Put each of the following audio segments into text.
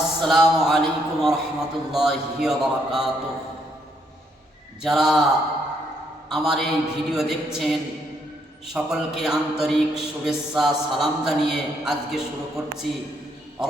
আসসালামু আলাইকুম রহমতুল্লাহি বারাকাত যারা আমার এই ভিডিও দেখছেন, সকলকে আন্তরিক শুভেচ্ছা, সালাম জানিয়ে আজকে শুরু করছি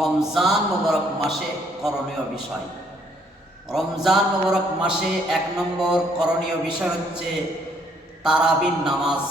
রমজান মোবারক মাসে করণীয় বিষয়। রমজান মোবারক মাসে এক নম্বর করণীয় বিষয় হচ্ছে তারাবিন নামাজ।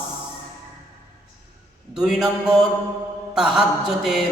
দুই নম্বর তাহাজ্জতের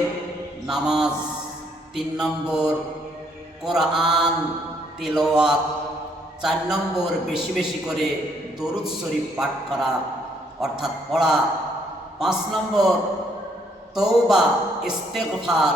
নামাজ। তিন নম্বর কোরআন, তিলওয়াত, চার নম্বর বেশি বেশি করে দরুদ শরীফ পাঠ করা, অর্থাৎ পড়া। পাঁচ নম্বর তৌবা ইস্তেগফার।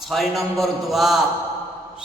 ছয় নম্বর দোয়া।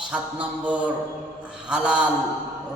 সাত নম্বর হালাল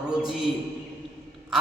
রুজি।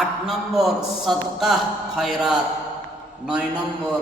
আট নম্বর সদকাহ খয়রাত। নয় নম্বর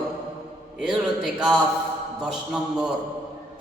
এরতেকাফ দশ নম্বর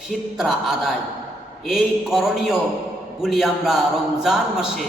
ফিত্রা আদায়। এই করণীয়গুলি আমরা রমজান মাসে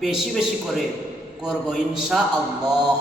বেশি বেশি করে করব ইনশা আল্লাহ